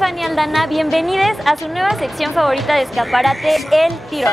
Fanny Aldana, bienvenidos a su nueva sección favorita de escaparate, El Tiro.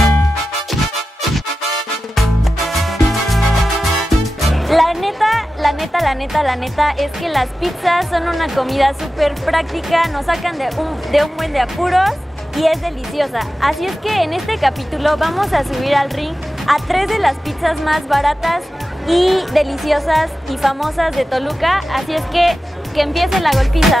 La neta, la neta, la neta, la neta es que las pizzas son una comida súper práctica, nos sacan de un, de un buen de apuros y es deliciosa. Así es que en este capítulo vamos a subir al ring a tres de las pizzas más baratas y deliciosas y famosas de Toluca. Así es que que empiece la golpiza.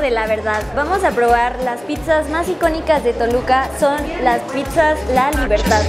De la verdad. Vamos a probar las pizzas más icónicas de Toluca. Son las pizzas La Libertad.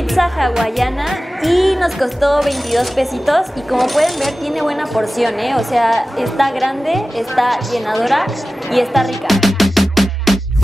Pizza hawaiana y nos costó 22 pesitos y como pueden ver tiene buena porción, ¿eh? o sea, está grande, está llenadora y está rica.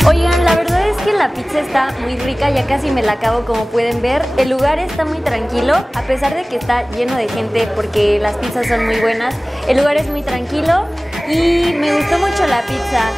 Oigan, la verdad es que la pizza está muy rica, ya casi me la acabo como pueden ver. El lugar está muy tranquilo, a pesar de que está lleno de gente porque las pizzas son muy buenas. El lugar es muy tranquilo y me gustó mucho la pizza.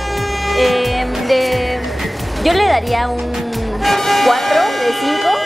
Eh, yo le daría un 4 de 5,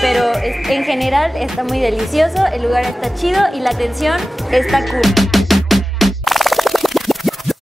pero en general está muy delicioso, el lugar está chido y la atención está cool.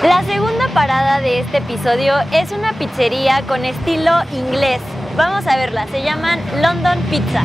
La segunda parada de este episodio es una pizzería con estilo inglés. Vamos a verla, se llaman London Pizza.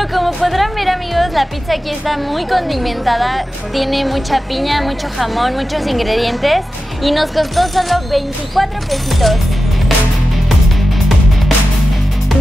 Bueno, como podrán ver amigos, la pizza aquí está muy condimentada, tiene mucha piña, mucho jamón, muchos ingredientes y nos costó solo 24 pesitos.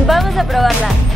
Vamos a probarla.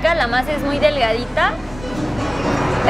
La masa es muy delgadita.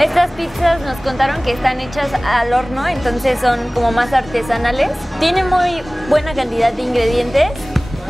Estas pizzas nos contaron que están hechas al horno, entonces son como más artesanales. Tiene muy buena cantidad de ingredientes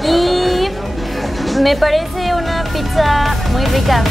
y me parece una pizza muy rica.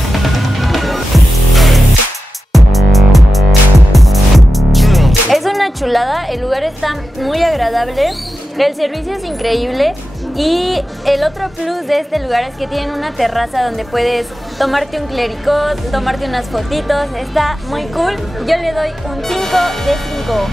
El lugar está muy agradable, el servicio es increíble y el otro plus de este lugar es que tienen una terraza donde puedes tomarte un clericot, tomarte unas fotitos, está muy cool. Yo le doy un 5 de 5.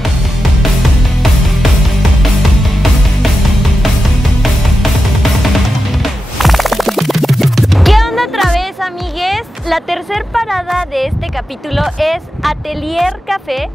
¿Qué onda otra vez, amigues? La tercer parada de este capítulo es Atelier Café.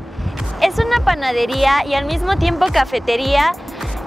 Es una panadería y al mismo tiempo cafetería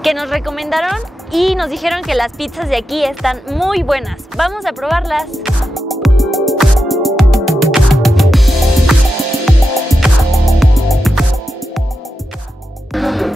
que nos recomendaron y nos dijeron que las pizzas de aquí están muy buenas. Vamos a probarlas.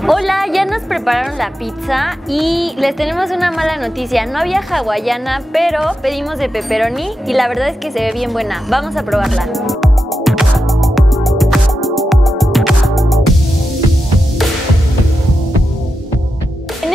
Hola, ya nos prepararon la pizza y les tenemos una mala noticia. No había hawaiana, pero pedimos de pepperoni y la verdad es que se ve bien buena. Vamos a probarla.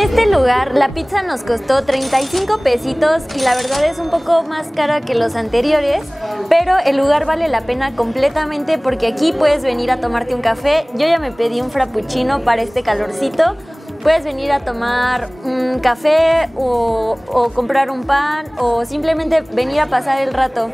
Este lugar la pizza nos costó 35 pesitos y la verdad es un poco más cara que los anteriores, pero el lugar vale la pena completamente porque aquí puedes venir a tomarte un café. Yo ya me pedí un frappuccino para este calorcito. Puedes venir a tomar un café o, comprar un pan o simplemente venir a pasar el rato.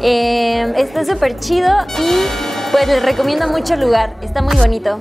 Eh, está súper chido y pues les recomiendo mucho el lugar, está muy bonito.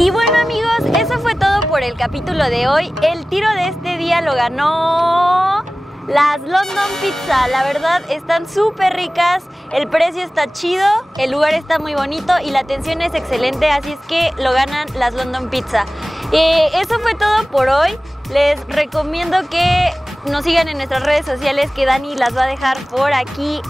Y bueno amigos, eso fue todo por el capítulo de hoy. El tiro de este día lo ganó las London Pizza. La verdad están súper ricas, el precio está chido, el lugar está muy bonito y la atención es excelente, así es que lo ganan las London Pizza. Eh, eso fue todo por hoy. Les recomiendo que nos sigan en nuestras redes sociales que Dani las va a dejar por aquí,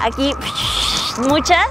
aquí, muchas.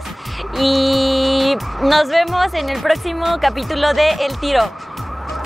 Y nos vemos en el próximo capítulo de El Tiro.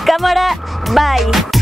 Cámara, bye.